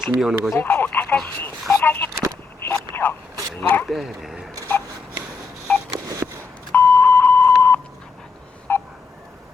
줌이 어느 거지? 오후 5시 40분 10초. 이거 빼야 돼.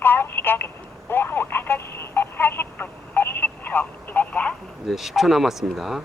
다음 시각은 오후 5시 40분 20초입니다. 이제 10초 남았습니다.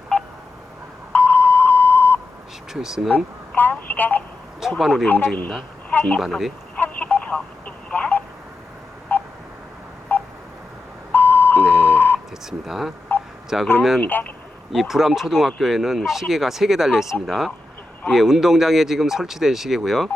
10초 있으면 다음 시각은 초바늘이 오후 움직입니다. 5시 긴 바늘이. 30초입니다. 네, 됐습니다. 자, 그러면 이 불암 초등학교에는 시계가 3개 달려 있습니다. 예, 운동장에 지금 설치된 시계고요.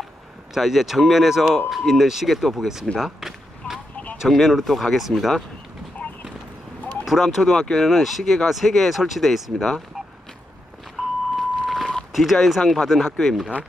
자, 이제 정면에서 있는 시계 또 보겠습니다. 정면으로 또 가겠습니다. 불암 초등학교에는 시계가 3개 설치되어 있습니다. 디자인상 받은 학교입니다.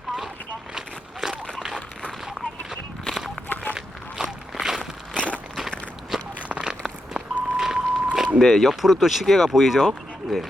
네, 옆으로 또 시계가 보이죠? 네.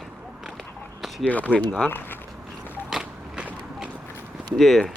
시계가 보입니다. 예.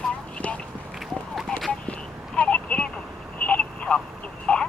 다음 시각은 오후 5시 41분 20초입니다.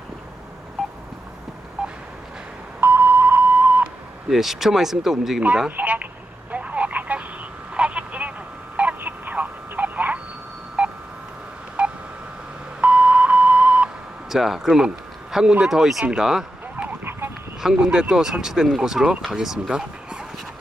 예, 10초만 있으면 또 움직입니다. 다음 시각은 오후 5시 41분 30초입니다. 자, 그러면 한 군데 더 있습니다. 오후 5시 한 군데 또 설치된 곳으로 가겠습니다.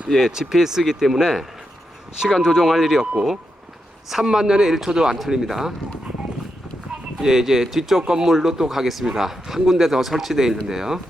예, GPS이기 때문에 시간 조정할 일이 없고 3만 년에 1초도 안 틀립니다. 예, 이제 뒤쪽 건물로 또 가겠습니다. 한 군데 더 설치되어 있는데요.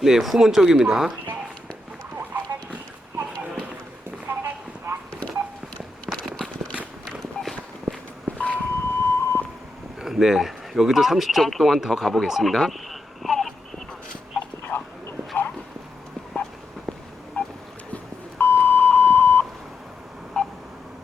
네, 후문 쪽입니다. 네, 여기도 30초 동안 더 가보겠습니다. 42분 10초입니다.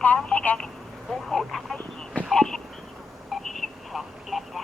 다음 시각은 오후 5시 42분 20초입니다.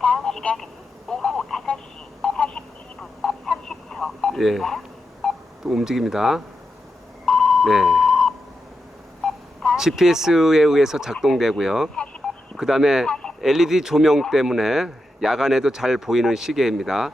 다음 시각은 오후 5시 42분 30초입니다. 예. 또 움직입니다. 네. GPS에 의해서 작동되고요. 그 다음에 LED 조명 때문에 야간에도 잘 보이는 시계입니다.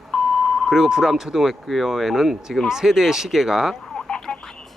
그리고 불암 초등학교에는 지금 세대의 시계가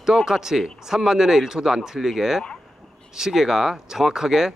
똑같이 3만 년에 1초도 안 틀리게 시계가 정확하게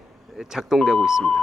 작동되고 있습니다.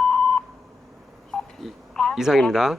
이- 이상입니다.